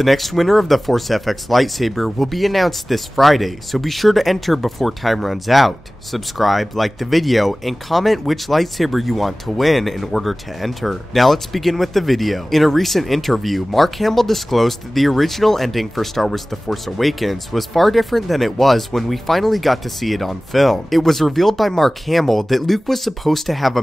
The next winner of the Force FX lightsaber will be announced this Friday, so be sure to enter before time runs out. Subscribe, like the video, and comment which lightsaber you want to win in order to enter. Now let's begin with the video. In a recent interview, Mark Hamill disclosed that the original ending for Star Wars The Force Awakens was far different than it was when we finally got to see it on film. It was revealed by Mark Hamill that Luke was supposed to have a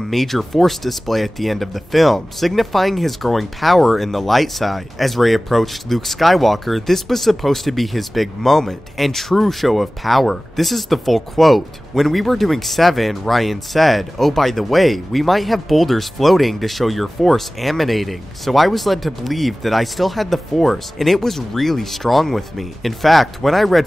major force display at the end of the film, signifying his growing power in the light side. As Rey approached Luke Skywalker, this was supposed to be his big moment and true show of power. This is the full quote. When we were doing 7, Rian said, Oh by the way, we might have boulders floating to show your force emanating, so I was led to believe that I still had the force, and it was really strong with me. In fact, when I read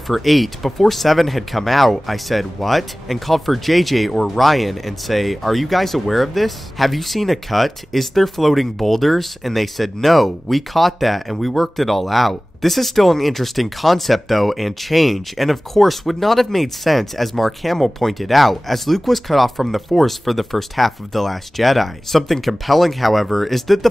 for 8, before 7 had come out, I said, what? And called for JJ or Rian and say, are you guys aware of this? Have you seen a cut? Is there floating boulders? And they said, no, we caught that and we worked it all out out. This is still an interesting concept though and change, and of course would not have made sense as Mark Hamill pointed out, as Luke was cut off from the Force for the first half of The Last Jedi. Something compelling however is that the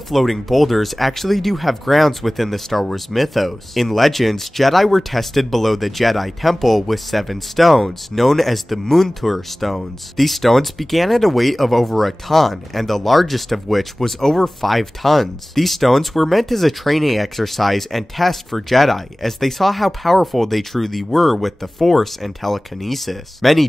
floating boulders actually do have grounds within the Star Wars mythos. In Legends, Jedi were tested below the Jedi Temple with seven stones, known as the Muntuur stones. These stones began at a weight of over a ton, and the largest of which was over 5 tons. These stones were meant as a training exercise and test for Jedi, as they saw how powerful they truly were with the Force and telekinesis. Many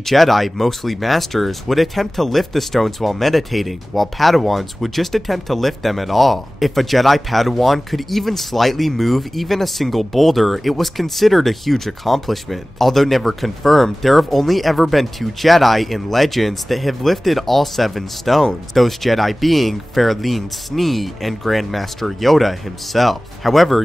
Jedi, mostly Masters, would attempt to lift the stones while meditating, while Padawans would just attempt to lift them at all. If a Jedi Padawan could even slightly move even a single boulder, it was considered a huge accomplishment. Although never confirmed, there have only ever been two Jedi in Legends that have lifted all seven stones, those Jedi being Ferlin Sni and Grandmaster Yoda himself. However,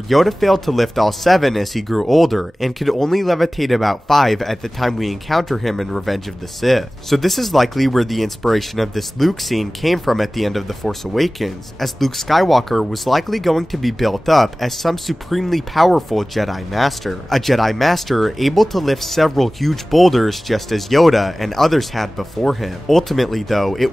Yoda failed to lift all 7 as he grew older, and could only levitate about 5 at the time we encounter him in Revenge of the Sith. So this is likely where the inspiration of this Luke scene came from at the end of The Force Awakens, as Luke Skywalker was likely going to be built up as some supremely powerful Jedi Master. A Jedi Master able to lift several huge boulders just as Yoda and others had before him. Ultimately though, it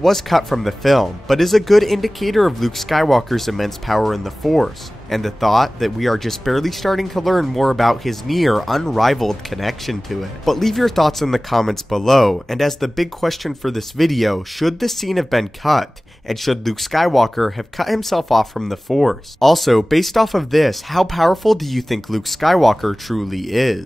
was cut from the film, but is a good indicator of Luke Skywalker's immense power in the Force and the thought that we are just barely starting to learn more about his near unrivaled connection to it. But leave your thoughts in the comments below, and as the big question for this video, should this scene have been cut? And should Luke Skywalker have cut himself off from the Force? Also, based off of this, how powerful do you think Luke Skywalker truly is?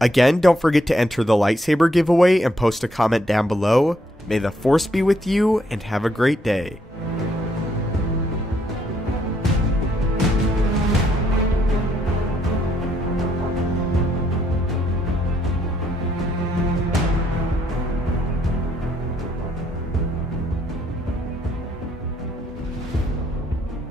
Again, don't forget to enter the lightsaber giveaway and post a comment down below. May the Force be with you, and have a great day.